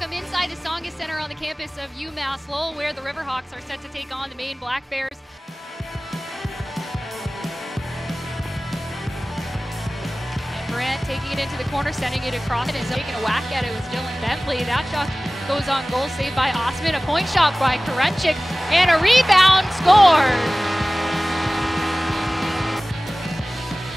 Welcome inside the Tsongas Center on the campus of UMass Lowell, where the Riverhawks are set to take on the Maine Black Bears. And Brant taking it into the corner, sending it across, and is taking a whack at it was Dylan Bentley. That shot goes on goal, saved by Ostman. A point shot by Karenchik, and a rebound scored.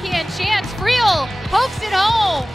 Backhand chance. Friel pokes it home.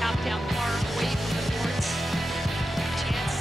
Top down far away from the boards. Chance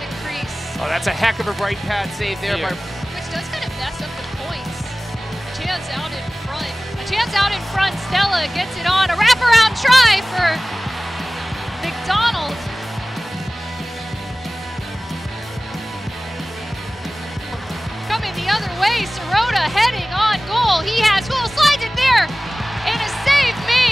the crease, Oh, that's a heck of a right pad save there Here. by which does kind of mess up the points. A chance out in front. A chance out in front. Stella gets it on. A wraparound try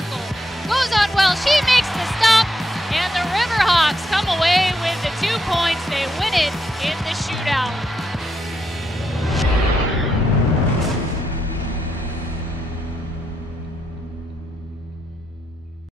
circle, goes on